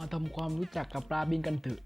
มาทำความรู้จักกับปลาบินกันเถอะ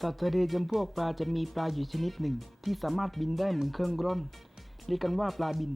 สัตว์ทะเลจำพวกปลาจะมีปลาอยู่ชนิดหนึ่ง ที่สามารถบินได้เหมือนเครื่องร่อนเรียกกันว่าปลาบิน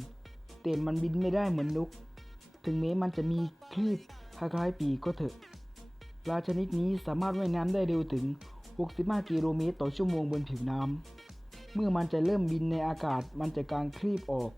แต่มันบินไม่ได้เหมือนนก ถึงแม้มันจะมีคลีบคล้ายๆปีกก็เถอะ ปลาชนิดนี้สามารถว่ายน้ำได้เร็วถึง 65 กิโลเมตรต่อชั่วโมงบนผิวน้ำ เมื่อมันจะเริ่มบินในอากาศมันจะกางคลีบออก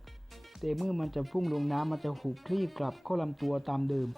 แต่เมื่อมันจะพุ่งลงน้ำมันจะหุบคลีบกลับเข้าลำตัวตามเดิม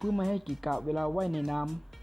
เพื่อไม่ให้กิกะเวลาว่ายในน้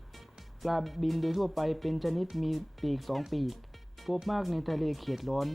ำปลาบินโดยทั่วไปเป็นชนิดมีปีกสองปีก พบมากในทะเลเขตร้อน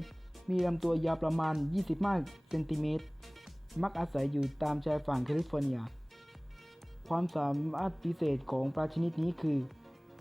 มีลำตัวยาวประมาณ 25เซนติเมตร มักอาศัยอยู่ตามชายฝั่งแคลิฟอร์เนีย ความสามารถพิเศษของปลาชนิดนี้คือ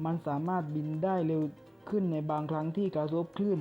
มันสามารถบินได้เร็วขึ้นในบางครั้งที่กระทบคลื่น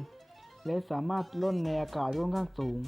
และสามารถล่นในอากาศค่อนข้างสูง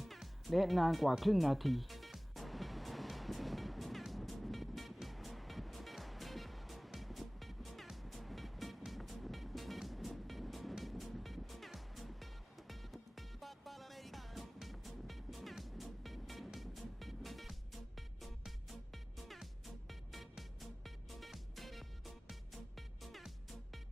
และนานกว่าครึ่งนาที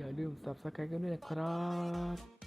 อย่าลืม subscribe กันด้วยนะครับ